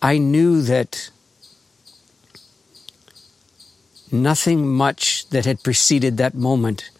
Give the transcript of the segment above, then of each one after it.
I knew that nothing much that had preceded that moment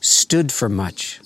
stood for much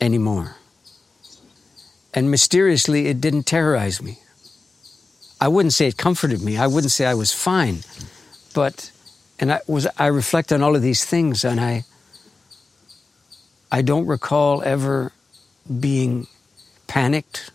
anymore. And mysteriously, it didn't terrorize me. I wouldn't say it comforted me. I wouldn't say I was fine. But, and I was, I reflect on all of these things and I, I don't recall ever being panicked,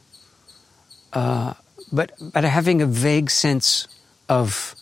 uh, but, but having a vague sense of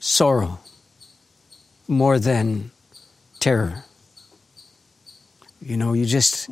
sorrow more than terror. You know, you just,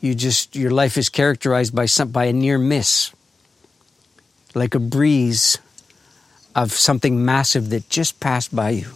you just, your life is characterized by some, by a near miss, like a breeze of something massive that just passed by you.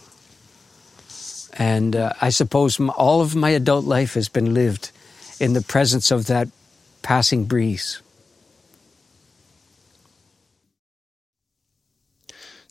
And uh, I suppose all of my adult life has been lived in the presence of that passing breeze.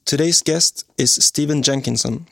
Today's guest is Stephen Jenkinson.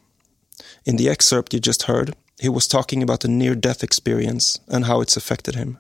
In the excerpt you just heard, he was talking about a near death experience and how it's affected him.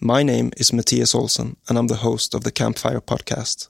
My name is Matthias Olsson, and I'm the host of the Campfire podcast.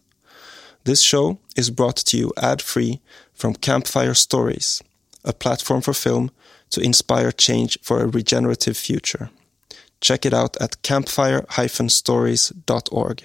This show is brought to you ad free from Campfire Stories, a platform for film to inspire change for a regenerative future. Check it out at campfire stories.org.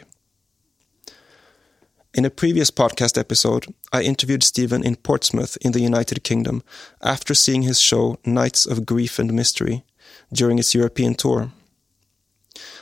In a previous podcast episode, I interviewed Stephen in Portsmouth in the United Kingdom after seeing his show Nights of Grief and Mystery during its European tour.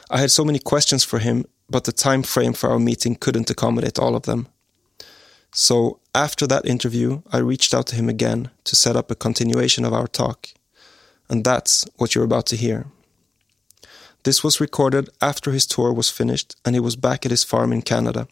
I had so many questions for him, but the time frame for our meeting couldn't accommodate all of them. So, after that interview, I reached out to him again to set up a continuation of our talk. And that's what you're about to hear. This was recorded after his tour was finished and he was back at his farm in Canada,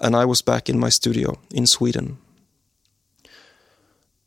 and I was back in my studio in Sweden.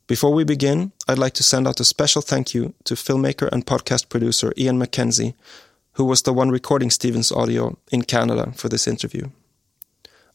Before we begin, I'd like to send out a special thank you to filmmaker and podcast producer Ian McKenzie, who was the one recording Stephen's audio in Canada for this interview.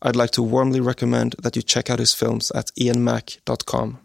I'd like to warmly recommend that you check out his films at ianmac.com.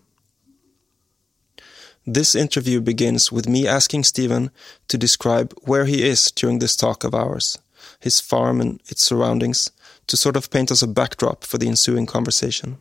This interview begins with me asking Stephen to describe where he is during this talk of ours, his farm and its surroundings, to sort of paint us a backdrop for the ensuing conversation.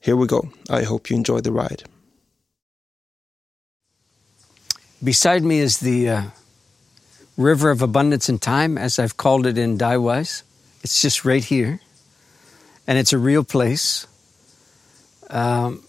Here we go. I hope you enjoy the ride. Beside me is the uh, River of Abundance and Time, as I've called it in Die Wise. It's just right here, and it's a real place. Um,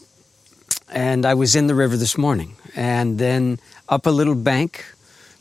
and I was in the river this morning, and then up a little bank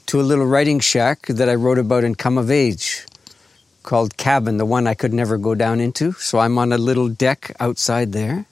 to a little writing shack that I wrote about in Come of Age called Cabin, the one I could never go down into. So I'm on a little deck outside there.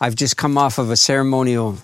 I've just come off of a ceremonial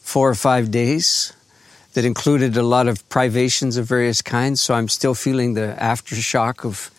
four or five days that included a lot of privations of various kinds. So I'm still feeling the aftershock of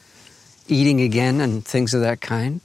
eating again and things of that kind.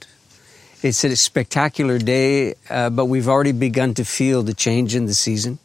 It's a spectacular day, uh, but we've already begun to feel the change in the season,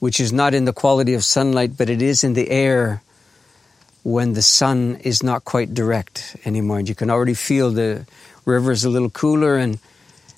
which is not in the quality of sunlight, but it is in the air when the sun is not quite direct anymore. And you can already feel the river is a little cooler and,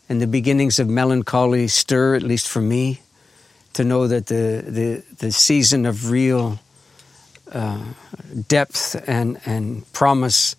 and the beginnings of melancholy stir, at least for me, to know that the, the, the season of real uh, depth and, and promise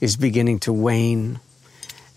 is beginning to wane.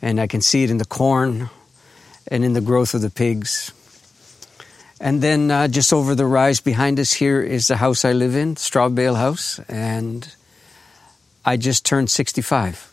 And I can see it in the corn and in the growth of the pigs. And then uh, just over the rise behind us here is the house I live in, Straw Bale House. And I just turned 65.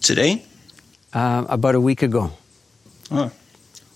Today? Uh, about a week ago. Oh,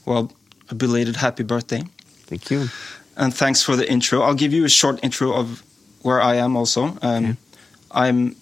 well, a belated happy birthday. Thank you. And thanks for the intro. I'll give you a short intro of where I am also. Um, okay. I'm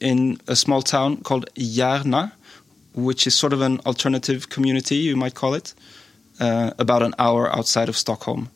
in a small town called Järna, which is sort of an alternative community, you might call it, uh, about an hour outside of Stockholm.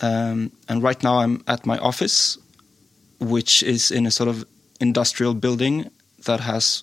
Um, and right now I'm at my office, which is in a sort of industrial building that has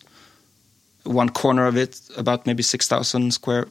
one corner of it about maybe 6,000 square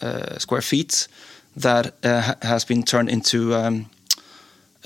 uh, square feet that uh, has been turned into um,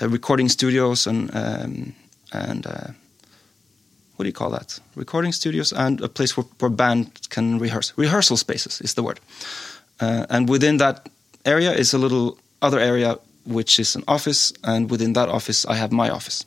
uh, recording studios and um, and uh, what do you call that? Recording studios and a place where, where band can rehearse. Rehearsal spaces is the word. Uh, and within that area is a little other area which is an office, and within that office I have my office.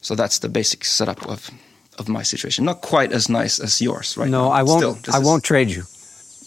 So that's the basic setup of of my situation. Not quite as nice as yours, right? No, now, I won't. Still, I is, won't trade you.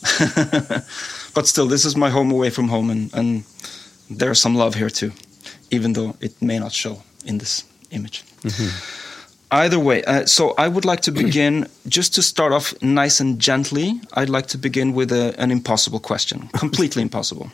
but still, this is my home away from home, and, and there's some love here too, even though it may not show in this image. Mm-hmm. Either way, uh, so I would like to begin just to start off nice and gently. I'd like to begin with a, an impossible question, completely impossible.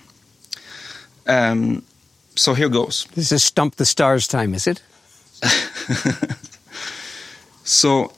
Um, so here goes. This is stump the stars time, is it? so,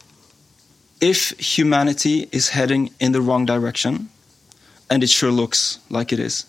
if humanity is heading in the wrong direction, and it sure looks like it is,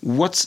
what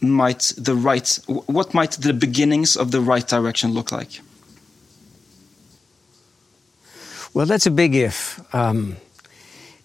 might the right, what might the beginnings of the right direction look like? Well, that's a big if. Um,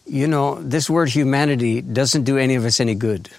you know, this word humanity doesn't do any of us any good.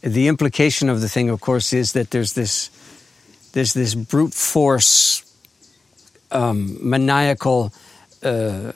The implication of the thing, of course, is that there's this, there's this brute force, um, maniacal, uh,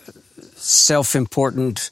self important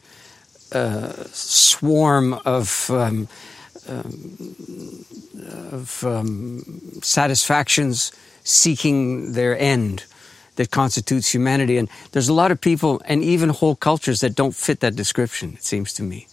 uh, swarm of um, um, of um, satisfactions seeking their end that constitutes humanity. And there's a lot of people and even whole cultures that don't fit that description, it seems to me.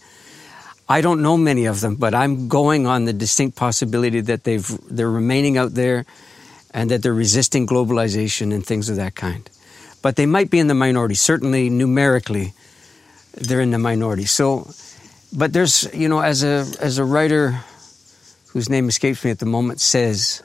I don't know many of them, but I'm going on the distinct possibility that they've, they're remaining out there and that they're resisting globalization and things of that kind. But they might be in the minority. Certainly, numerically, they're in the minority. So, but there's, you know, as a, as a writer whose name escapes me at the moment says,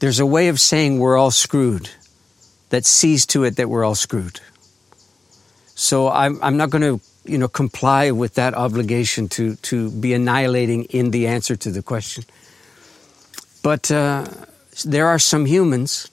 there's a way of saying we're all screwed that sees to it that we're all screwed. So I'm, I'm not going to, you know, comply with that obligation to, to be annihilating in the answer to the question. But uh, there are some humans,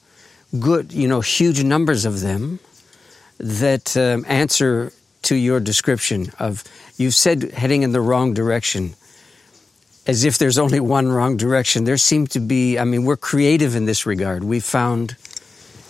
good, you know, huge numbers of them, that um, answer to your description of you've said heading in the wrong direction as if there's only one wrong direction. There seem to be, I mean, we're creative in this regard. We found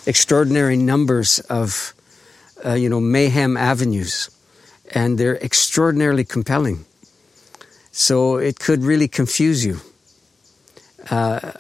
extraordinary numbers of, uh, you know, mayhem avenues, and they're extraordinarily compelling. So it could really confuse you, uh,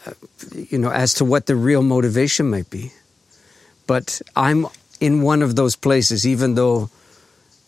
you know, as to what the real motivation might be. But I'm in one of those places, even though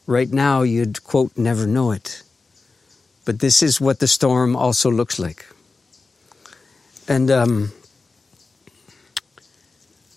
right now you'd quote never know it. But this is what the storm also looks like. And um,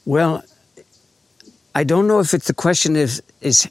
well, I don't know if it's the question is is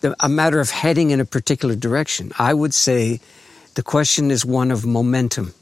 the, a matter of heading in a particular direction. I would say the question is one of momentum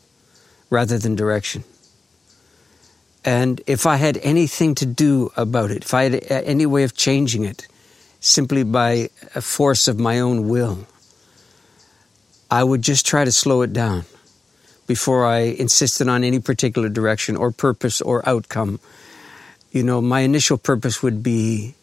rather than direction. And if I had anything to do about it, if I had uh, any way of changing it, simply by a force of my own will, I would just try to slow it down before I insisted on any particular direction or purpose or outcome you know, my initial purpose would be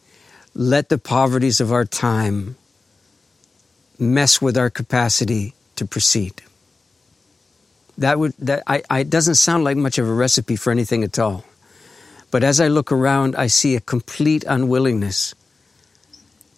let the poverties of our time mess with our capacity to proceed. That would that I, I it doesn't sound like much of a recipe for anything at all. But as I look around, I see a complete unwillingness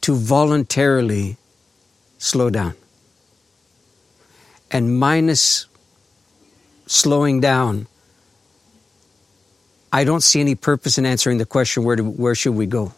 to voluntarily slow down. And minus slowing down, I don't see any purpose in answering the question where, do, where should we go?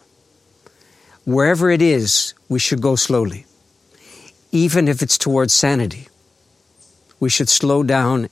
Wherever it is, we should go slowly. Even if it's towards sanity, we should slow down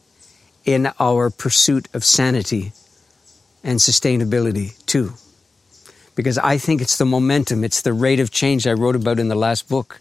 in our pursuit of sanity and sustainability too. Because I think it's the momentum, it's the rate of change I wrote about in the last book.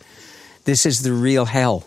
This is the real hell.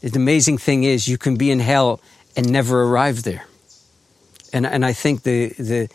The amazing thing is, you can be in hell and never arrive there and and I think the the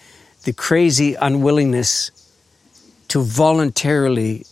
the crazy unwillingness to voluntarily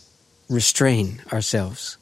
restrain ourselves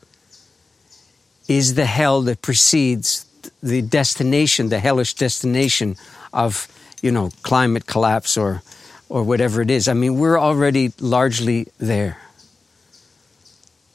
is the hell that precedes the destination, the hellish destination of you know climate collapse or or whatever it is. I mean, we're already largely there.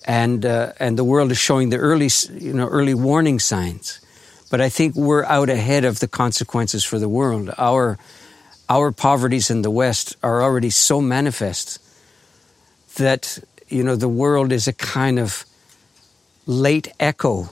And, uh, and the world is showing the early, you know, early warning signs. But I think we're out ahead of the consequences for the world. Our, our poverties in the West are already so manifest that, you know, the world is a kind of late echo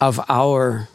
of our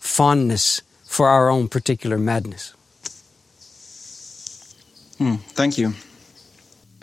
fondness for our own particular madness. Hmm, thank you.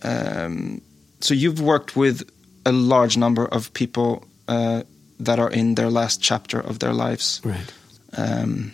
um, so you've worked with a large number of people uh, that are in their last chapter of their lives. Right. Um,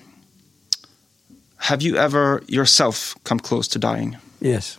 have you ever yourself come close to dying? Yes.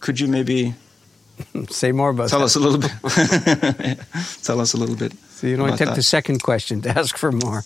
Could you maybe say more about it? tell that? us a little bit? tell us a little bit. So you took that. the second question to ask for more.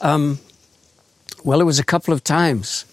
Um, well, it was a couple of times,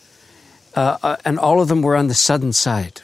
uh, uh, and all of them were on the sudden side,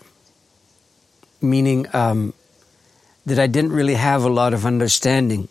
meaning um, that I didn't really have a lot of understanding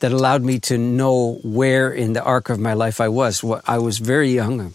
that allowed me to know where in the arc of my life I was. I was very young,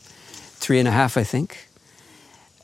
three and a half, I think,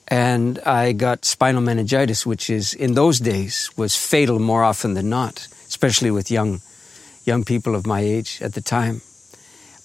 and I got spinal meningitis, which is in those days was fatal more often than not, especially with young young people of my age at the time.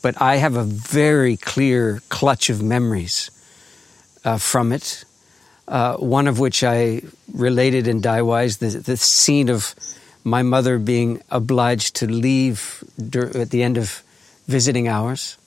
But I have a very clear clutch of memories uh, from it. Uh, one of which I related in Wise, the, the scene of my mother being obliged to leave at the end of visiting hours,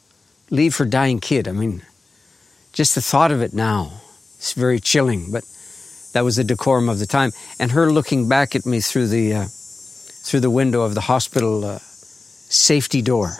leave her dying kid. I mean, just the thought of it now, it's very chilling, but that was the decorum of the time. And her looking back at me through the, uh, through the window of the hospital uh, safety door,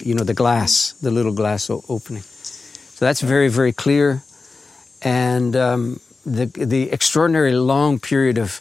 you know, the glass, the little glass opening. So that's very, very clear. And um, the, the extraordinary long period of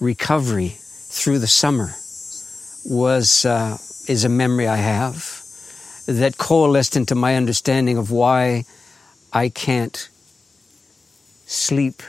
recovery through the summer was uh, is a memory I have that coalesced into my understanding of why I can't sleep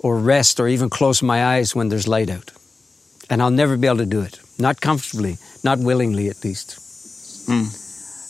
or rest or even close my eyes when there's light out. And I'll never be able to do it. Not comfortably, not willingly at least. Mm.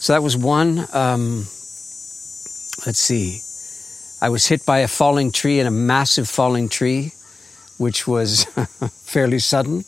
So that was one. Um, let's see. I was hit by a falling tree and a massive falling tree which was fairly sudden,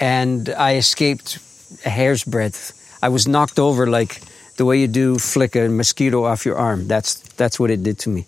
and I escaped a hair's breadth. I was knocked over like the way you do flick a mosquito off your arm. That's that's what it did to me.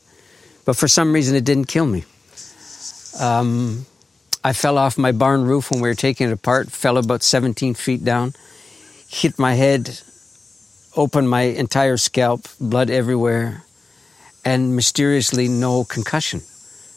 But for some reason, it didn't kill me. Um, I fell off my barn roof when we were taking it apart. Fell about 17 feet down, hit my head, opened my entire scalp, blood everywhere, and mysteriously no concussion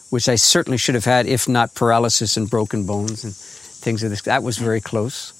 which I certainly should have had, if not paralysis and broken bones and things of this. That was very close.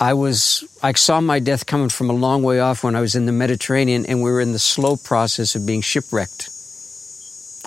I was I saw my death coming from a long way off when I was in the Mediterranean and we were in the slow process of being shipwrecked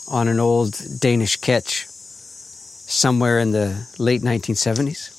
on an old Danish ketch somewhere in the late 1970s.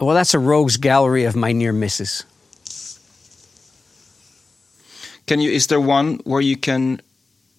Well, that's a rogues gallery of my near misses. Can you is there one where you can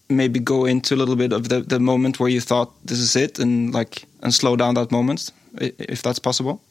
maybe go into a little bit of the, the moment where you thought this is it and like and slow down that moment if that's possible?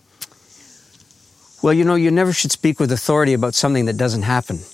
Well you know you never should speak with authority about something that doesn't happen.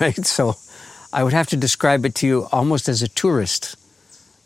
Right? So i would have to describe it to you almost as a tourist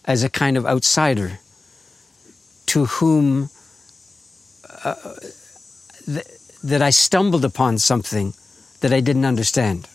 as a kind of outsider to whom uh, th that i stumbled upon something that i didn't understand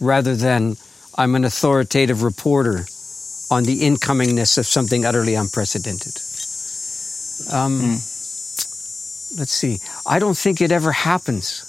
rather than I'm an authoritative reporter on the incomingness of something utterly unprecedented. Um, mm. Let's see. I don't think it ever happens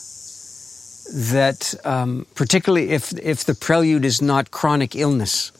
that, um, particularly if, if the prelude is not chronic illness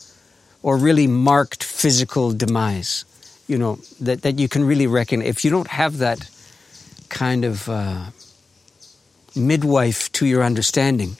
or really marked physical demise, you know, that, that you can really reckon. If you don't have that kind of uh, midwife to your understanding,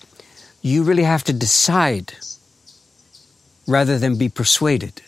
you really have to decide rather than be persuaded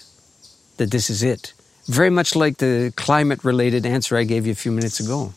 that this is it. Very much like the climate related answer I gave you a few minutes ago.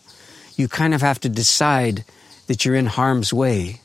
You kind of have to decide that you're in harm's way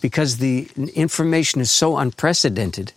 because the information is so unprecedented.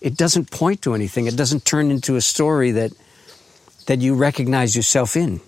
It doesn't point to anything. It doesn't turn into a story that, that you recognize yourself in.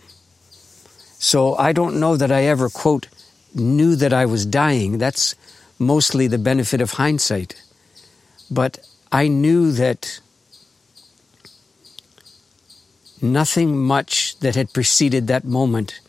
So I don't know that I ever, quote, knew that I was dying. That's mostly the benefit of hindsight. But I knew that nothing much that had preceded that moment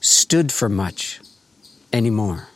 stood for much anymore.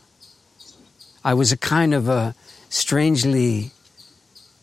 I was a kind of a strangely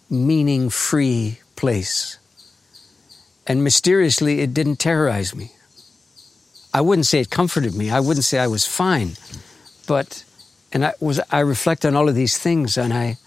meaning free place. And mysteriously, it didn't terrorize me. I wouldn't say it comforted me. I wouldn't say I was fine. But, and I, was, I reflect on all of these things and I,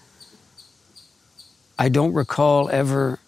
I don't recall ever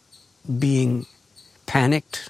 being panicked,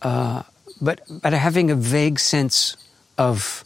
uh, but, but having a vague sense of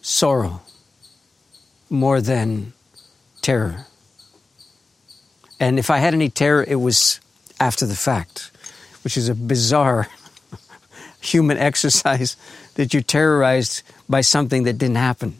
sorrow more than terror. And if I had any terror, it was after the fact, which is a bizarre human exercise that you're terrorized by something that didn't happen,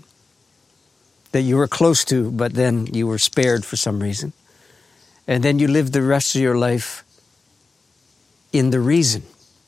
that you were close to, but then you were spared for some reason. And then you live the rest of your life in the reason,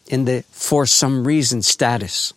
in the for some reason status.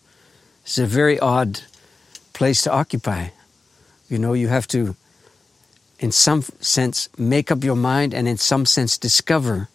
It's a very odd place to occupy. You know, you have to, in some sense, make up your mind and, in some sense, discover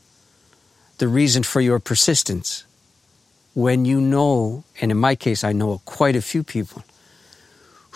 the reason for your persistence. When you know, and in my case, I know quite a few people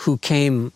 who came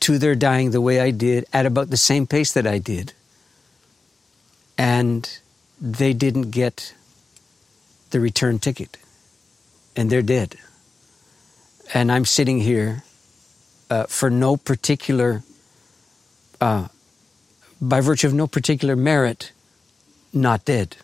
to their dying the way I did at about the same pace that I did. And they didn't get the return ticket. And they're dead. And I'm sitting here uh, for no particular, uh, by virtue of no particular merit, not dead.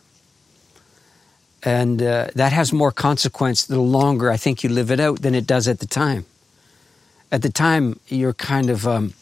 And uh, that has more consequence the longer I think you live it out than it does at the time. At the time, you're kind of um,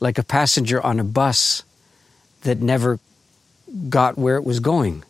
like a passenger on a bus that never got where it was going.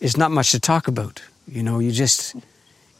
It's not much to talk about. You know, you just,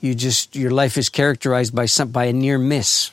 you just, your life is characterized by some, by a near miss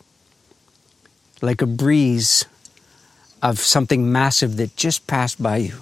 like a breeze of something massive that just passed by you.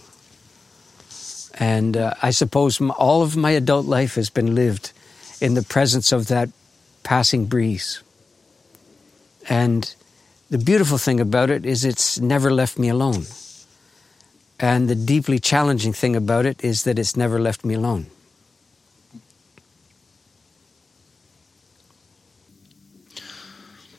And uh, I suppose all of my adult life has been lived in the presence of that passing breeze. And the beautiful thing about it is it's never left me alone. And the deeply challenging thing about it is that it's never left me alone.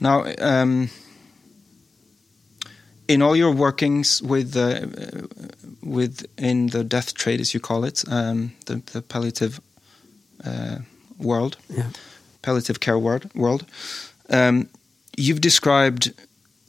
Now, um, in all your workings with uh, with in the death trade, as you call it, um, the, the palliative uh, world, yeah. palliative care world, world um, you've described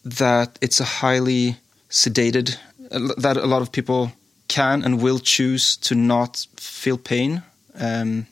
that it's a highly sedated, that a lot of people can and will choose to not feel pain um,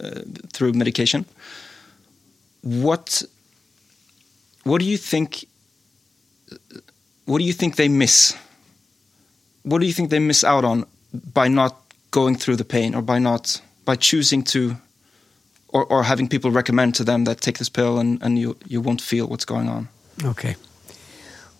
uh, through medication. What what do you think? What do you think they miss? What do you think they miss out on by not going through the pain, or by not by choosing to, or or having people recommend to them that take this pill and and you you won't feel what's going on? Okay.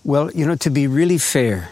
Well, you know, to be really fair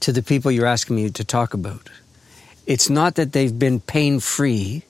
to the people you're asking me to talk about, it's not that they've been pain free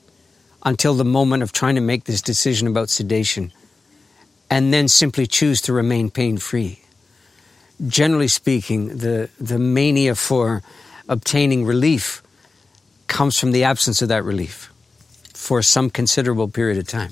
until the moment of trying to make this decision about sedation and then simply choose to remain pain free. Generally speaking, the, the mania for obtaining relief comes from the absence of that relief for some considerable period of time.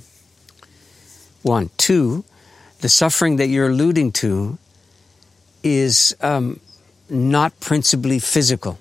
One. Two, the suffering that you're alluding to is um, not principally physical,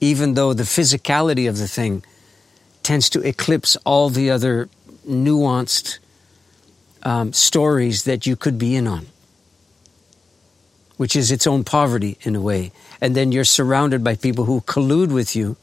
even though the physicality of the thing tends to eclipse all the other nuanced um, stories that you could be in on, which is its own poverty in a way. And then you're surrounded by people who collude with you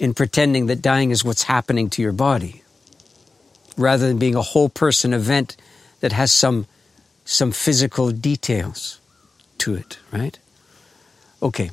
in pretending that dying is what's happening to your body, rather than being a whole person event that has some, some physical details to it, right? Okay.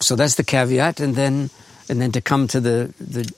So that's the caveat, and then and then to come to the the,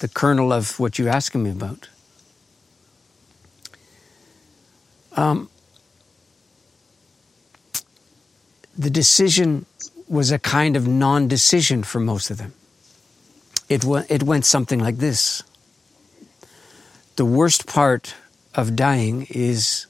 the kernel of what you're asking me about. Um, the decision was a kind of non decision for most of them. It, it went something like this The worst part of dying is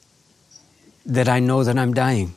that I know that I'm dying.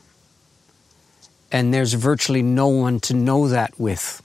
And there's virtually no one to know that with.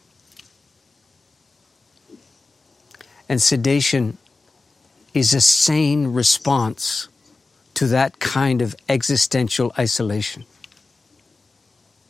And sedation is a sane response to that kind of existential isolation.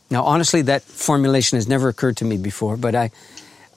Now, honestly, that formulation has never occurred to me before, but I,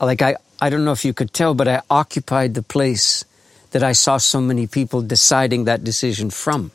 like, I, I don't know if you could tell, but I occupied the place that I saw so many people deciding that decision from.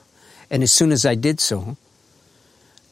And as soon as I did so,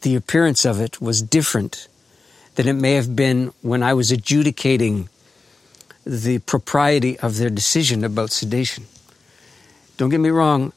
the appearance of it was different than it may have been when I was adjudicating the propriety of their decision about sedation. Don't get me wrong,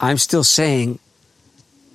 I'm still saying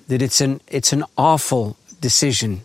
that it's an, it's an awful decision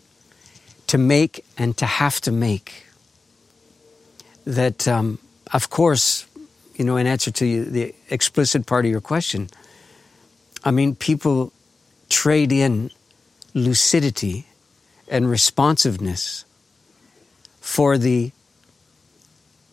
to make and to have to make. That, um, of course, you know, in answer to the explicit part of your question, I mean, people trade in lucidity and responsiveness for the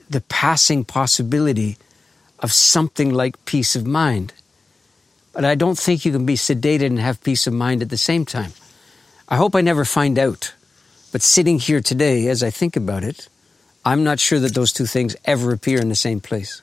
the passing possibility of something like peace of mind. But I don't think you can be sedated and have peace of mind at the same time. I hope I never find out. But sitting here today, as I think about it, I'm not sure that those two things ever appear in the same place.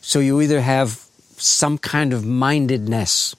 So you either have some kind of mindedness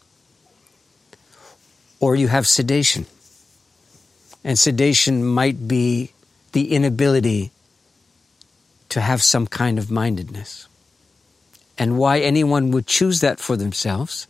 or you have sedation. And sedation might be the inability to have some kind of mindedness. And why anyone would choose that for themselves,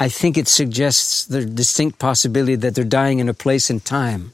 I think it suggests the distinct possibility that they're dying in a place and time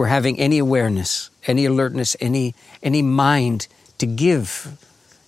where having any awareness, any alertness, any, any mind to give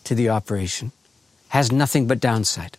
to the operation has nothing but downside.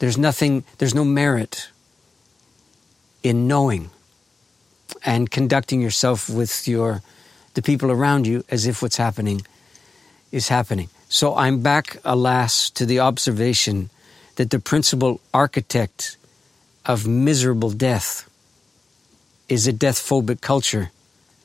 There's nothing, there's no merit in knowing and conducting yourself with your the people around you as if what's happening is happening. So I'm back, alas, to the observation that the principal architect of miserable death is a death phobic culture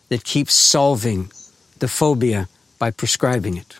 that keeps solving the phobia by prescribing it.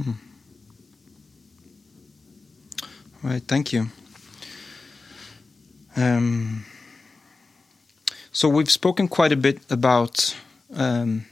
Mm. Right, thank you. Um, so we've spoken quite a bit about um,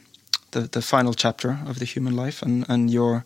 the the final chapter of the human life, and and your,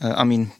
uh, I mean,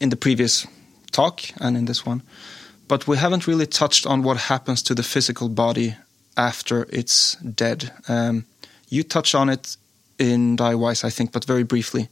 in the previous talk and in this one, but we haven't really touched on what happens to the physical body after it's dead. Um, you touch on it in Die Wise, I think, but very briefly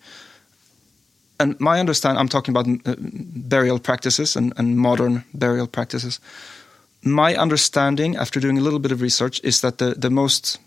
and my understanding, I'm talking about uh, burial practices and, and, modern burial practices. My understanding, after doing a little bit of research, is that the the most,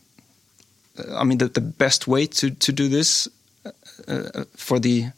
uh, I mean, the, the best way to to do this uh, uh, for the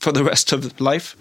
for the rest of life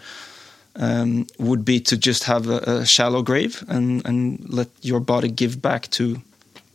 um, would be to just have a, a, shallow grave and and let your body give back to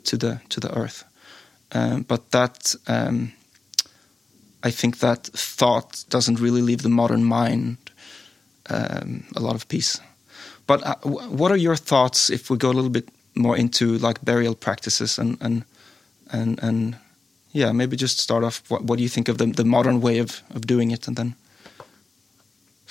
to the to the earth. Um, but that. Um, I think that thought doesn't really leave the modern mind um, a lot of peace. But uh, what are your thoughts if we go a little bit more into like burial practices and and and and yeah, maybe just start off. What, what do you think of the the modern way of of doing it, and then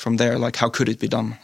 from there, like how could it be done?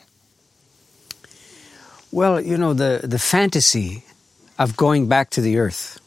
Well, you know the the fantasy of going back to the earth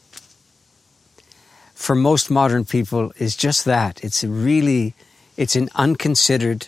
for most modern people is just that. It's really, it's an unconsidered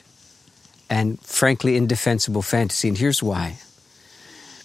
and frankly indefensible fantasy. And here's why.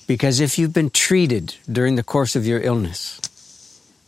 Because if you've been treated during the course of your illness,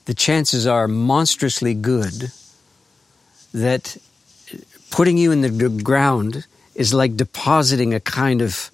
the chances are monstrously good that putting you in the ground is like depositing a kind of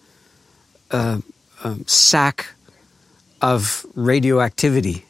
uh, um, sack of radioactivity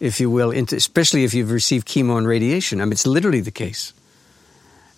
if you will, into, especially if you've received chemo and radiation. I mean, it's literally the case.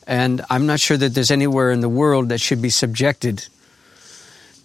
And I'm not sure that there's anywhere in the world that should be subjected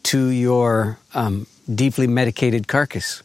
to your um, deeply medicated carcass.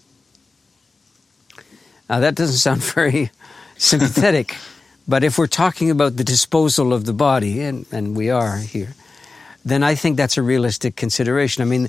Now, that doesn't sound very sympathetic, but if we're talking about the disposal of the body, and, and we are here, then I think that's a realistic consideration. I mean,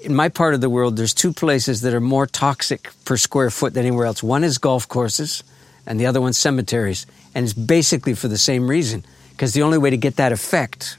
in my part of the world, there's two places that are more toxic per square foot than anywhere else. One is golf courses, and the other one's cemeteries. And it's basically for the same reason, because the only way to get that effect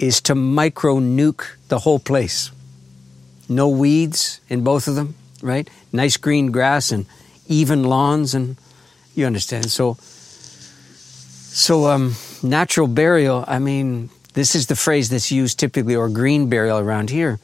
is to micro nuke the whole place. No weeds in both of them, right? Nice green grass and even lawns, and you understand. So, so um, natural burial. I mean, this is the phrase that's used typically, or green burial around here.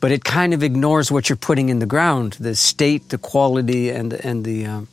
But it kind of ignores what you're putting in the ground, the state, the quality, and, and the, um,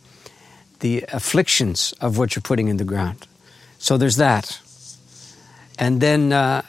the afflictions of what you're putting in the ground. So there's that. and then uh,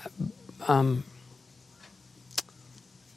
um,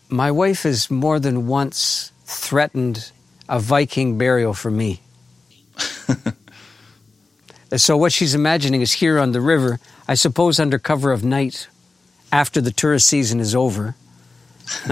my wife has more than once threatened a Viking burial for me. so what she's imagining is here on the river, I suppose under cover of night, after the tourist season is over,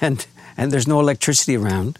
and and there's no electricity around.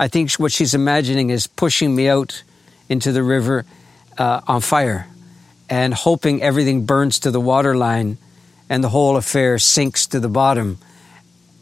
I think what she's imagining is pushing me out into the river uh, on fire and hoping everything burns to the water line and the whole affair sinks to the bottom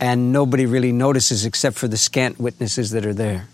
and nobody really notices except for the scant witnesses that are there.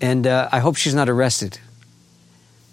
And uh, I hope she's not arrested.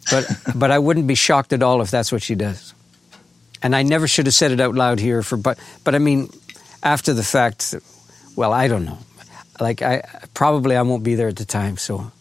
But, but I wouldn't be shocked at all if that's what she does. And I never should have said it out loud here for but but I mean after the fact well I don't know. Like I probably I won't be there at the time so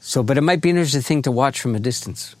so but it might be an interesting thing to watch from a distance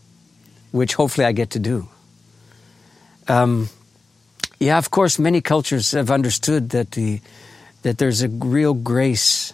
which hopefully I get to do. Um, yeah of course many cultures have understood that the that there's a real grace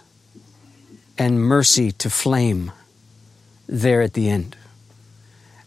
and mercy to flame there at the end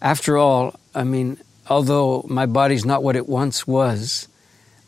after all I mean although my body's not what it once was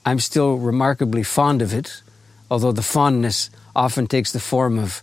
I'm still remarkably fond of it although the fondness often takes the form of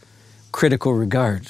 critical regard.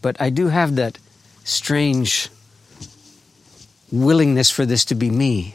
But I do have that strange willingness for this to be me.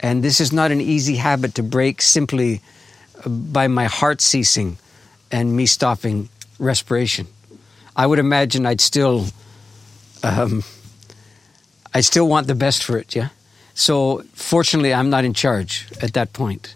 And this is not an easy habit to break simply by my heart ceasing and me stopping respiration. I would imagine I'd still um, I still want the best for it yeah? So fortunately I'm not in charge at that point.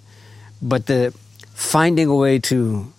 But the finding a way to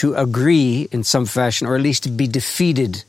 to agree in some fashion or at least be defeated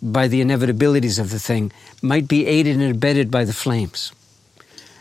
by the inevitabilities of the thing might be aided and abetted by the flames.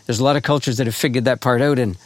There's a lot of cultures that have figured that part out and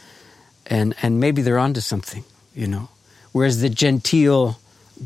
and and maybe they're onto something you know? Whereas the genteel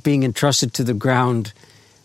being entrusted to the ground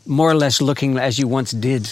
more or less looking as you once did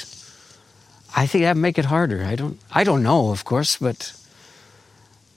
I think that make it harder. I don't I don't know of course but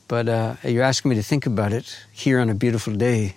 but uh, you're asking me to think about it here on a beautiful day.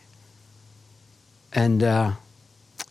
And uh,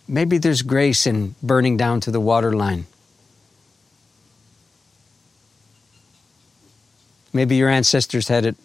maybe there's grace in burning down to the water line maybe your ancestors had it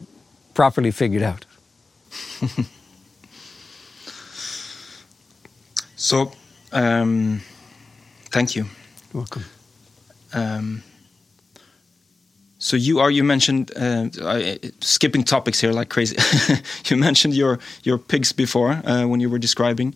properly figured out. So um, thank you. Welcome um, so you are you mentioned uh, uh, skipping topics here like crazy. You mentioned your your pigs before uh, when you were describing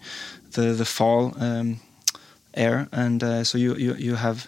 the the fall um, air and uh, so you you, you have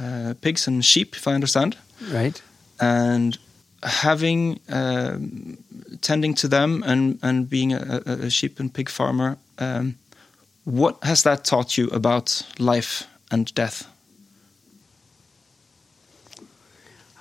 uh, pigs and sheep if I understand. Right. And having uh, tending to them and and being a, a sheep and pig farmer um, what has that taught you about life and death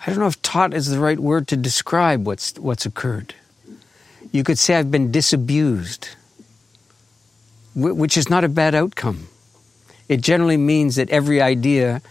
I don't know if taught is the right word to describe what's what's occurred. You could say I've been disabused which is not a bad outcome. It generally means that every idea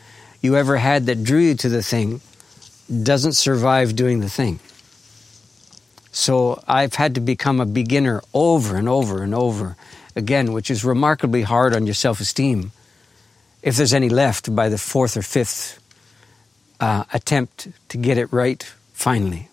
you ever had that drew you to the thing doesn't survive doing the thing. So I've had to become a beginner over and over and over again which is remarkably hard on your self-esteem if there's any left by the fourth or fifth uh, attempt to get it right finally.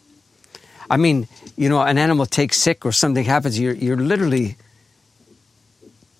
I mean you know an animal takes sick or something happens you're, you're literally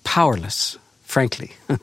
powerless frankly.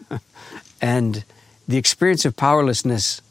And the experience of powerlessness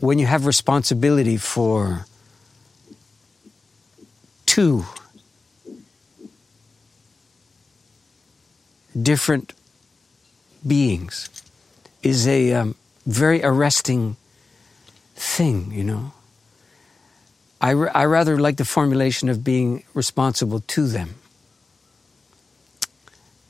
when you have responsibility for two different beings is a um, very arresting thing you know? I, I rather like the formulation of being responsible to them.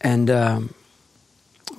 And um,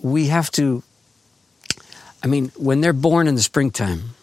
we have to I mean when they're born in the springtime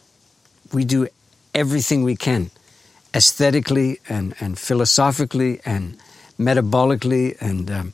we do everything we can aesthetically and, and philosophically and metabolically and um,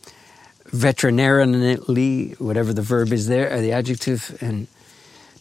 veterinarianly, whatever the verb is there, or the adjective, and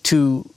to,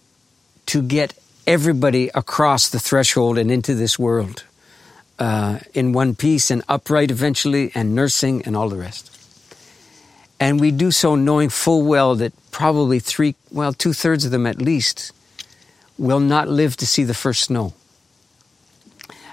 to get everybody across the threshold and into this world uh, in one piece and upright eventually and nursing and all the rest. And we do so knowing full well that probably three, well, two-thirds of them at least will not live to see the first snow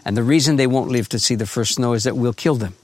And the reason they won't live to see the first snow is that we'll kill them.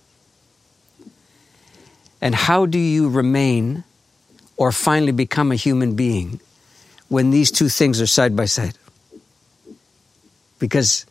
And how do you remain or finally become a human being when these two things are side by side? Because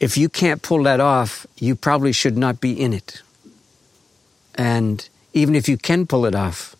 if you can't pull that off, you probably should not be in it. And even if you can pull it off,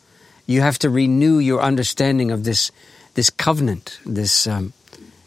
you have to renew your understanding of this, this covenant, this, um,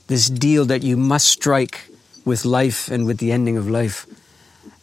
this deal that you must strike with life and with the ending of life.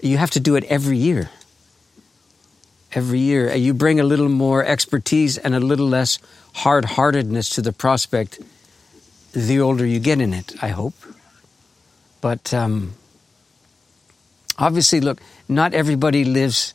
You have to do it every year. Every year. You bring a little more expertise and a little less hard heartedness to the prospect the older you get in it, I hope. But um, obviously, look, not everybody lives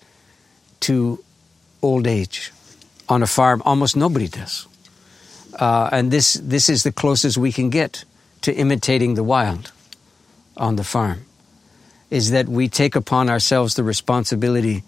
to old age on a farm. Almost nobody does. Uh, and this, this is the closest we can get to imitating the wild on the farm, is that we take upon ourselves the responsibility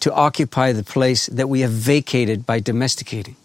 to occupy the place that we have vacated by domesticating.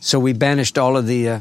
So we banished all of the, uh,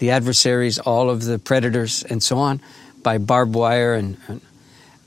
the adversaries, all of the predators, and so on, by barbed wire and, and,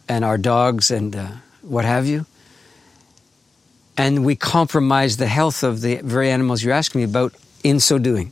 and our dogs and uh, what have you and we compromise the health of the very animals you're asking me about in so doing.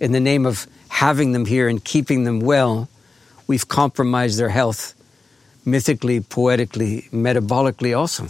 In the name of having them here and keeping them well, we've compromised their health mythically, poetically, metabolically also.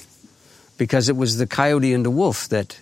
Because it was the coyote and the wolf that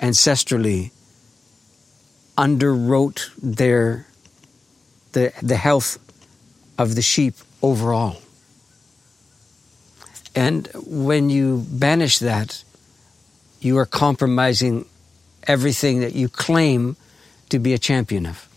ancestrally underwrote their the, the health of the sheep overall. And when you banish that, you are compromising everything that you claim to be a champion of.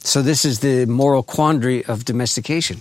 So this is the moral quandary of domestication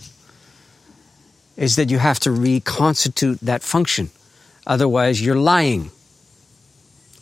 is that you have to reconstitute that function. Otherwise, you're lying.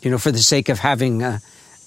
You know, for the sake of having a,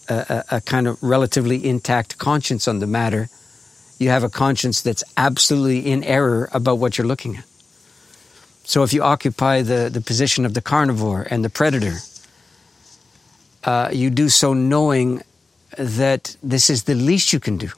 a, a, kind of relatively intact conscience on the matter, you have a conscience that's absolutely in error about what you're looking at. So if you occupy the, the position of the carnivore and the predator, uh, you do so knowing that this is the least you can do.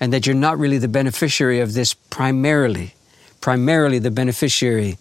And that you're not really the beneficiary of this primarily. Primarily, the beneficiary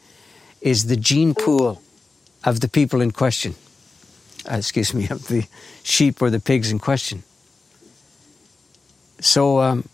is the gene pool of the people in question. Uh, excuse me, of the sheep or the pigs in question. So um,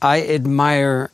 I admire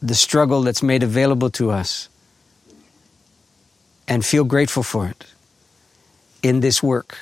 the struggle that's made available to us and feel grateful for it in this work.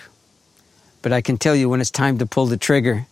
But I can tell you when it's time to pull the trigger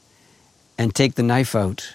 and take the knife out,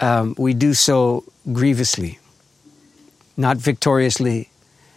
um, we do so grievously, not victoriously,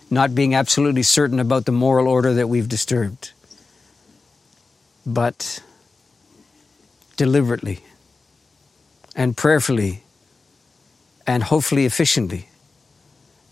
not being absolutely certain about the moral order that we've disturbed, but deliberately and prayerfully and hopefully efficiently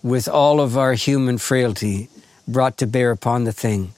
with all of our human frailty brought to bear upon the thing,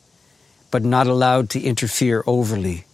but not allowed to interfere overly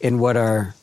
in what our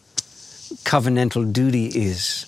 covenantal duty is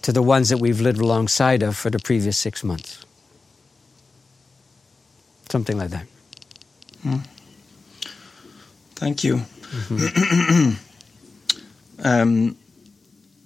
to the ones that we've lived alongside of for the previous six months. Something like that. Mm. Thank you. Mm-hmm. um,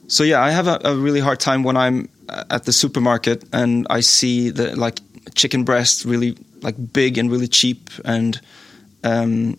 so yeah, I have a, a, really hard time when I'm at the supermarket and I see the like chicken breast really like big and really cheap and um,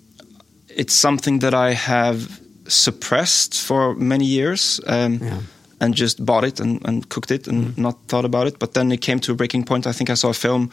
it's something that I have suppressed for many years um, yeah. and just bought it and, and cooked it and mm. not thought about it but then it came to a breaking point I think I saw a film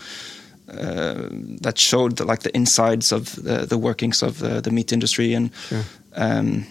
uh, that showed the, like the insides of the, the workings of the, the, meat industry and sure. um,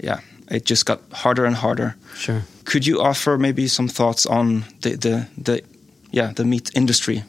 yeah it just got harder and harder sure could you offer maybe some thoughts on the the, the yeah the meat industry,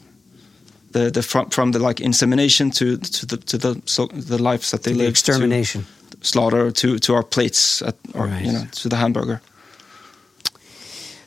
the the from from the like insemination to to the to the so the lives that they the live, extermination, slaughter to to our plates at, or right. you know to the hamburger.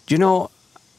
Do you know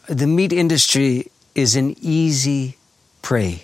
the meat industry is an easy prey.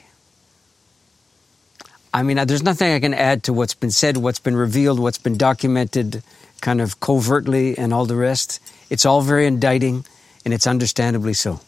I mean, there's nothing I can add to what's been said, what's been revealed, what's been documented kind of covertly, and all the rest. It's all very indicting, and it's understandably so.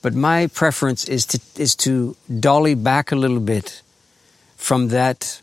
But my preference is to, is to dolly back a little bit from that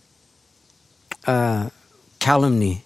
uh, calumny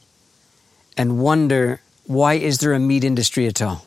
and wonder why is there a meat industry at all?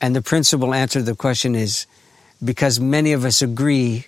And the principal answer to the question is because many of us agree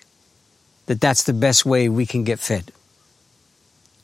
that that's the best way we can get fed.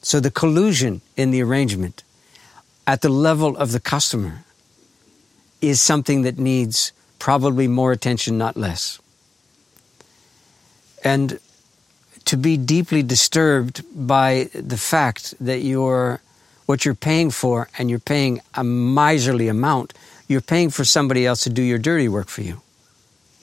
So the collusion in the arrangement at the level of the customer is something that needs probably more attention, not less. And to be deeply disturbed by the fact that you're what you're paying for and you're paying a miserly amount, you're paying for somebody else to do your dirty work for you.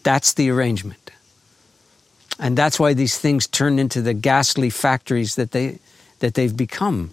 That's the arrangement. And that's why these things turn into the ghastly factories that they that they've become.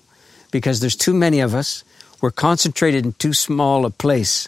Because there's too many of us. We're concentrated in too small a place.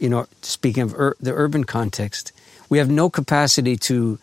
You know, speaking of ur- the urban context, we have no capacity to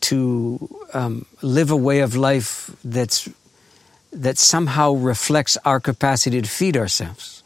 to um, live a way of life that's that somehow reflects our capacity to feed ourselves.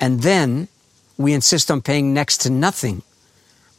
And then we insist on paying next to nothing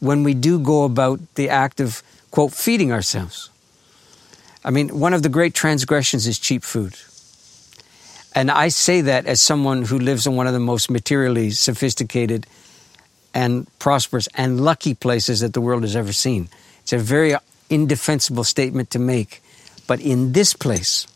when we do go about the act of, quote, feeding ourselves. I mean, one of the great transgressions is cheap food. And I say that as someone who lives in one of the most materially sophisticated and prosperous and lucky places that the world has ever seen. It's a very indefensible statement to make. But in this place,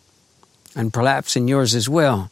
and perhaps in yours as well,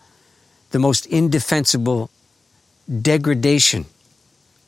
the most indefensible degradation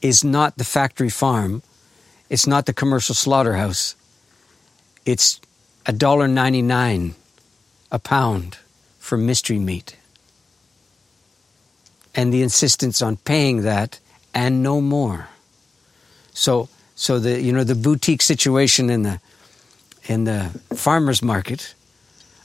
is not the factory farm, it's not the commercial slaughterhouse, it's $1.99 a pound for mystery meat. And the insistence on paying that and no more. So, so the you know the boutique situation in the in the farmers market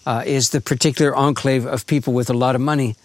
uh, is the particular enclave of people with a lot of money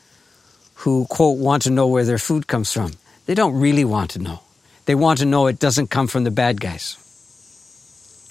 who quote want to know where their food comes from. They don't really want to know. They want to know it doesn't come from the bad guys.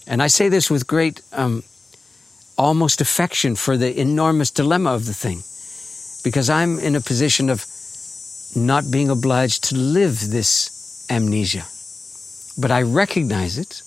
And I say this with great um, almost affection for the enormous dilemma of the thing. Because I'm in a position of not being obliged to live this amnesia. But I recognize it,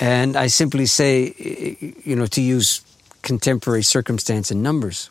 and I simply say, you know, to use contemporary circumstance and numbers,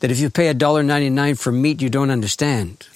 that if you pay $1.99 for meat you don't understand,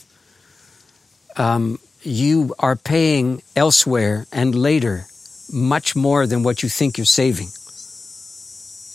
um, you are paying elsewhere and later much more than what you think you're saving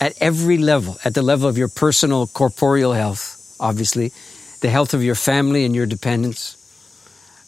at every level, at the level of your personal corporeal health, obviously, the health of your family and your dependents,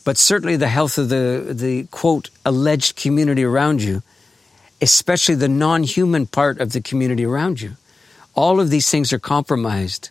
but certainly the health of the, the quote, alleged community around you, especially the non human part of the community around you. All of these things are compromised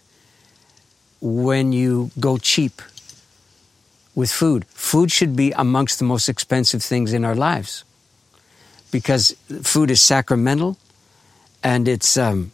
when you go cheap with food. Food should be amongst the most expensive things in our lives because food is sacramental and it's um,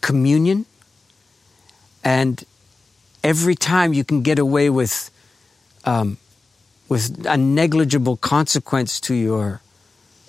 communion. And every time you can get away with um, with a negligible consequence to your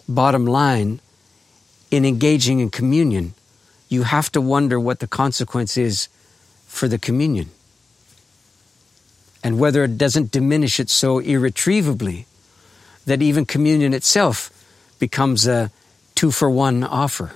bottom line in engaging in communion, you have to wonder what the consequence is for the communion. And whether it doesn't diminish it so irretrievably that even communion itself becomes a two for one offer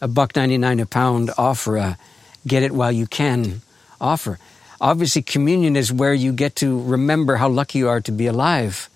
a buck 99 a pound offer, a get it while you can offer. Obviously, communion is where you get to remember how lucky you are to be alive.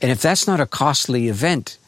And if that's not a costly event,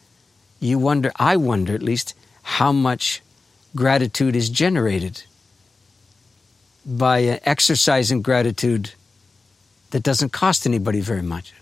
you wonder, I wonder at least, how much gratitude is generated by uh, an exercise in gratitude that doesn't cost anybody very much.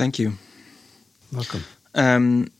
Thank you. Welcome. Um,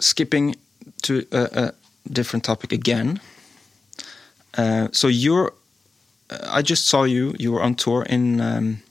skipping to a, a, different topic again. Uh, so you're, uh, I just saw you. You were on tour in um,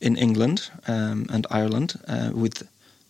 in England um, and Ireland uh, with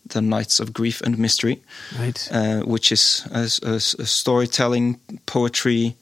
the Nights of Grief and Mystery, right? Uh, which is a, a, a, storytelling, poetry,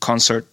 concert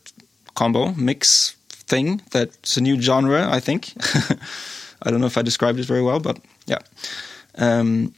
combo mix thing. That's a new genre, I think. I don't know if I described it very well, but yeah. Um,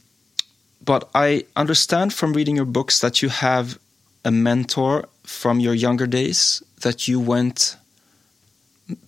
but I understand from reading your books that you have a mentor from your younger days that you went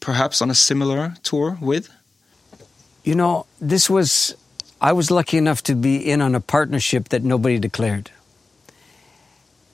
perhaps on a similar tour with. You know, this was, I was lucky enough to be in on a partnership that nobody declared.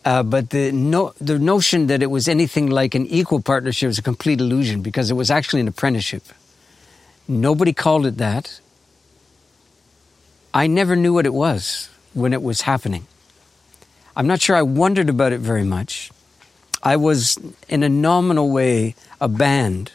Uh, but the no, the notion that it was anything like an equal partnership was a complete illusion because it was actually an apprenticeship. Nobody called it that. I never knew what it was when it was happening. I'm not sure I wondered about it very much. I was, in a nominal way, a band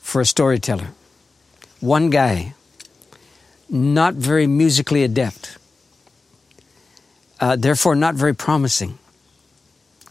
for a storyteller. One guy, not very musically adept, uh, therefore not very promising.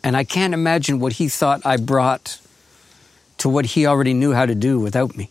And I can't imagine what he thought I brought to what he already knew how to do without me.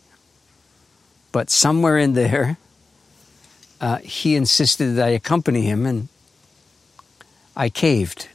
But somewhere in there, uh, he insisted that I accompany him, and I caved.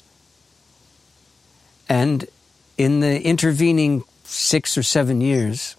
And in the intervening six or seven years,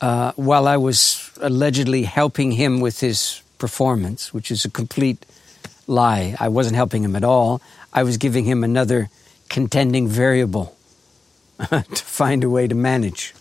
uh, while I was allegedly helping him with his performance, which is a complete lie, I wasn't helping him at all. I was giving him another contending variable to find a way to manage,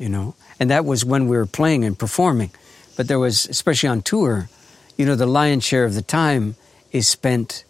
you know. And that was when we were playing and performing. But there was, especially on tour, you know, the lion's share of the time is spent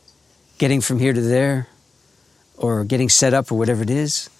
getting from here to there or getting set up or whatever it is.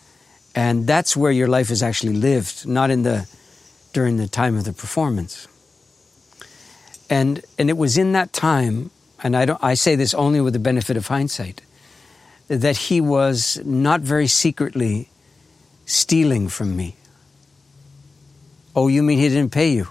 And that's where your life is actually lived, not in the during the time of the performance. And and it was in that time, and I don't I say this only with the benefit of hindsight, that he was not very secretly stealing from me. Oh, you mean he didn't pay you?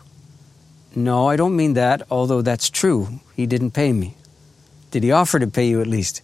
No, I don't mean that, although that's true. He didn't pay me. Did he offer to pay you at least?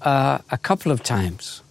Uh, a couple of times.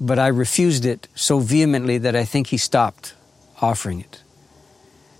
But I refused it so vehemently that I think he stopped offering it.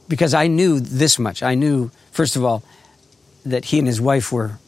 Because I knew this much. I knew, first of all, that he and his wife were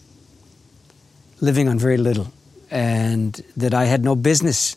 living on very little and that I had no business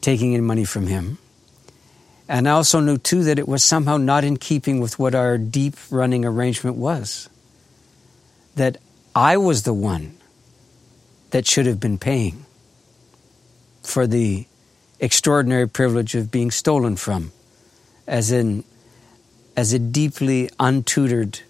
taking any money from him. And I also knew, too, that it was somehow not in keeping with what our deep running arrangement was. That I was the one that should have been paying for the extraordinary privilege of being stolen from, as in as a deeply untutored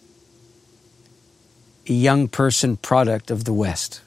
young person product of the West.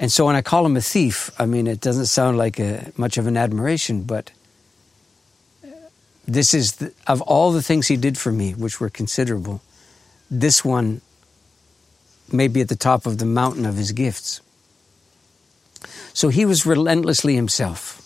And so when I call him a thief, I mean, it doesn't sound like a, much of an admiration, but this is, the, of all the things he did for me, which were considerable, this one may be at the top of the mountain of his gifts. So he was relentlessly himself,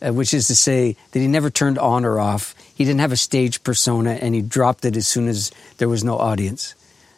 uh, which is to say that he never turned on or off. He didn't have a stage persona and he dropped it as soon as there was no audience.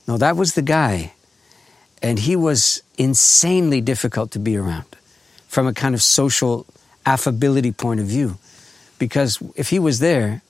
No, that was the guy and he was insanely difficult to be around from a kind of social affability point of view. Because if he was there,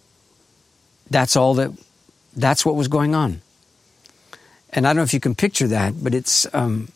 that's all that, that's what was going on. And I don't know if you can picture that, but it's, um,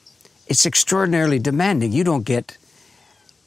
it's extraordinarily demanding. You don't get,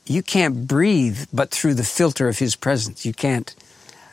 you can't breathe but through the filter of his presence. You can't,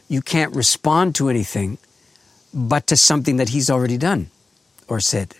you can't respond to anything but to something that he's already done or said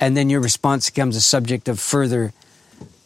and then your response becomes a subject of further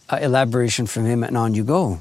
uh, elaboration from him, and on you go.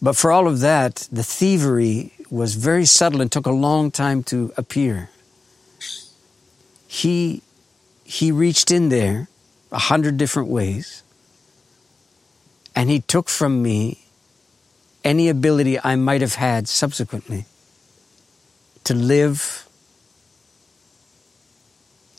But for all of that, the thievery was very subtle and took a long time to appear. He, he reached in there a hundred different ways, and he took from me any ability I might have had subsequently to live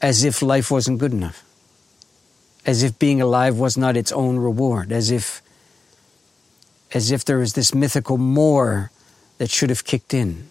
as if life wasn't good enough, as if being alive was not its own reward, as if, as if there was this mythical more that should have kicked in,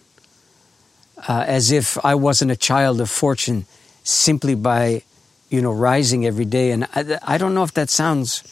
uh, as if I wasn't a child of fortune simply by, you know, rising every day. And I, I don't know if that sounds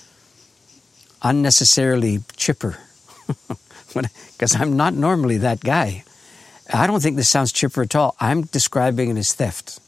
unnecessarily chipper, because I'm not normally that guy. I don't think this sounds chipper at all. I'm describing it as theft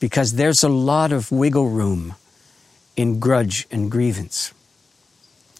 because there's a lot of wiggle room in grudge and grievance.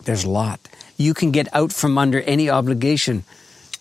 There's a lot. You can get out from under any obligation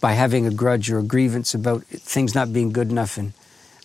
by having a grudge or a grievance about things not being good enough and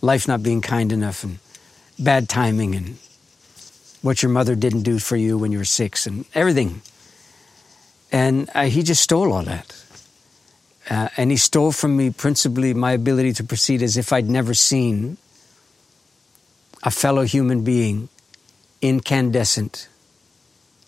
life not being kind enough and bad timing and what your mother didn't do for you when you were six and everything. And uh, he just stole all that. Uh, and he stole from me principally my ability to proceed as if I'd never seen a fellow human being, incandescent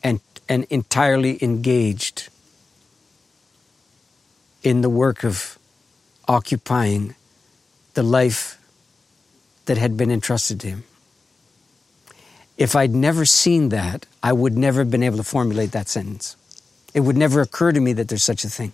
and, and entirely engaged in the work of occupying the life that had been entrusted to him. If I'd never seen that, I would never have been able to formulate that sentence. It would never occur to me that there's such a thing.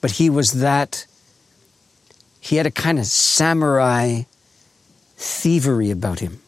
But he was that, he had a kind of samurai thievery about him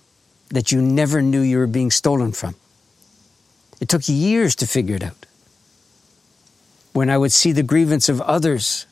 that you never knew you were being stolen from. It took years to figure it out. When I would see the grievance of others,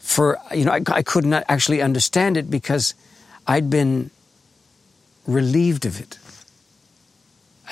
for, you know, I, I could not actually understand it because I'd been relieved of it.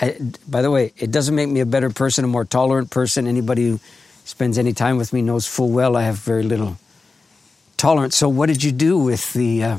I, by the way, it doesn't make me a better person, a more tolerant person. Anybody who spends any time with me knows full well I have very little tolerance. So, what did you do with the uh,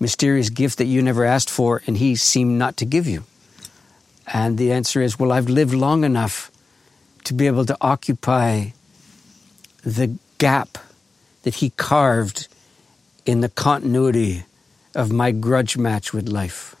mysterious gift that you never asked for and he seemed not to give you? And the answer is, well, I've lived long enough to be able to occupy the gap that he carved in the continuity of my grudge match with life.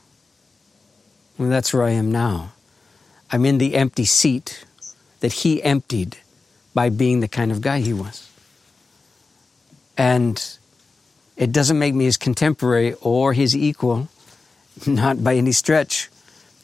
Well, that's where I am now. I'm in the empty seat that he emptied by being the kind of guy he was. And it doesn't make me his contemporary or his equal, not by any stretch.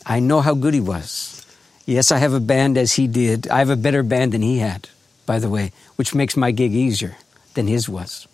I know how good he was. Yes, I have a band as he did. I have a better band than he had, by the way, which makes my gig easier than his was.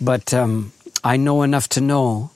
But um, I know enough to know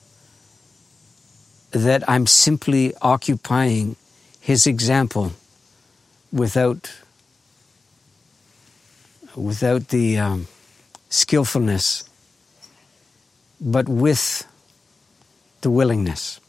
that I'm simply occupying his example without without the um, skillfulness, but with the willingness.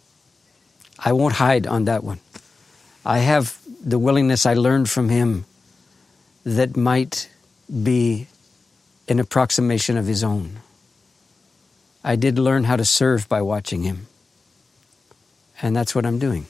I won't hide on that one. I have the willingness I learned from him that might be an approximation of his own. I did learn how to serve by watching him. And that's what I'm doing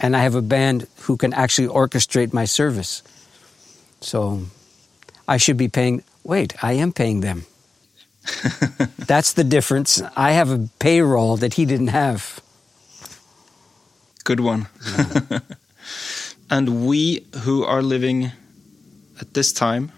and I have a band who can actually orchestrate my service. So I should be paying. Wait, I am paying them. That's the difference. I have a payroll that he didn't have. Good one. Yeah. and we who are living at this time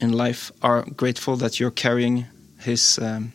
in life are grateful that you're carrying his, um,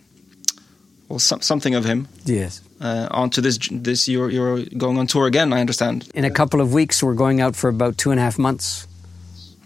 well, some, something of him. Yes uh, onto this this you're you're going on tour again. I understand. In a couple of weeks, we're going out for about two and a half months.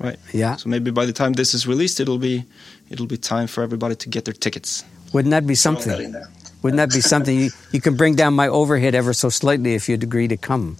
Right. Yeah. So maybe by the time this is released, it'll be it'll be time for everybody to get their tickets. Wouldn't that be something? Wouldn't that be something? You, you can bring down my overhead ever so slightly if you'd agree to come.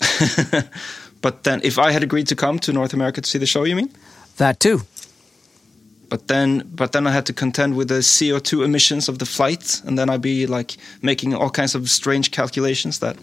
but then, if I had agreed to come to North America to see the show, you mean? That too. But then, but then I had to contend with the CO2 emissions of the flight, and then I'd be like making all kinds of strange calculations that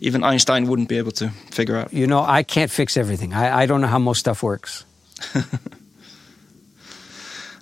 even Einstein wouldn't be able to figure out. You know, I can't fix everything. I, I don't know how most stuff works.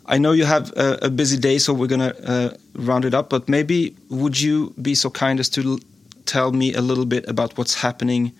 I know you have a, a busy day, so we're gonna uh, round it up. But maybe would you be so kind as to tell me a little bit about what's happening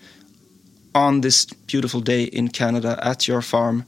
on this beautiful day in Canada at your farm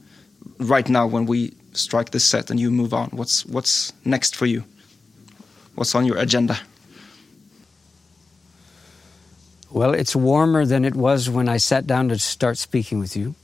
right now when we strike this set and you move on? What's what's next for you? What's on your agenda? Well, it's warmer than it was when I sat down to start speaking with you.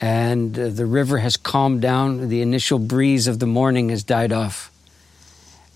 And uh, the river has calmed down. The initial breeze of the morning has died off.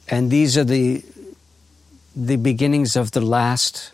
And these are the, the beginnings of the last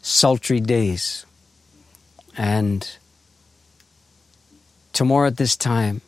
sultry days. And tomorrow at this time,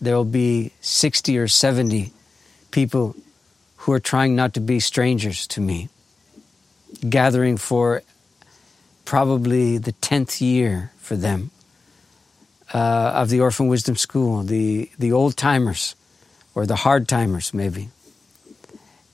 there will be 60 or 70 people who are trying not to be strangers to me, gathering for probably the 10th year for them uh, of the Orphan Wisdom School, the, the old timers or the hard timers, maybe.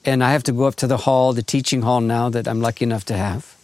And I have to go up to the hall, the teaching hall now that I'm lucky enough to have,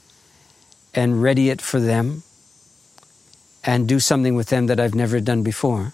and ready it for them and do something with them that I've never done before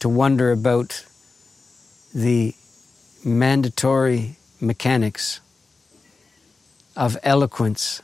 to wonder about the mandatory mechanics of eloquence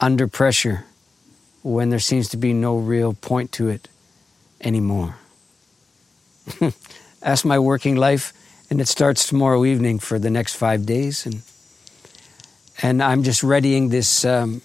under pressure when there seems to be no real point to it anymore. Ask my working life, and it starts tomorrow evening for the next five days. And and I'm just readying this um,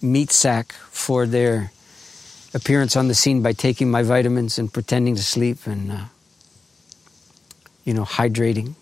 meat sack for their appearance on the scene by taking my vitamins and pretending to sleep and uh, you know hydrating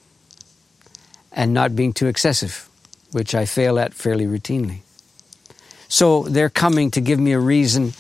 and not being too excessive, which I fail at fairly routinely. So they're coming to give me a reason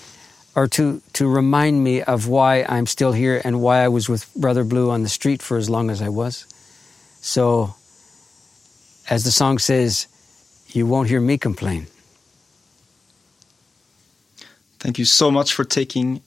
or to, to remind me of why I'm still here and why I was with Brother Blue on the street for as long as I was. So, as the song says, you won't hear me complain. Thank you so much for taking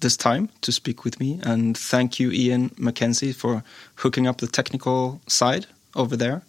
this time to speak with me. And thank you, Ian MacKenzie, for hooking up the technical side over there.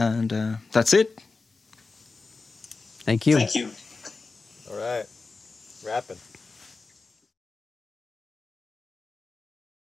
And uh, that's it. Thank you. Thank you. All right. Wrapping.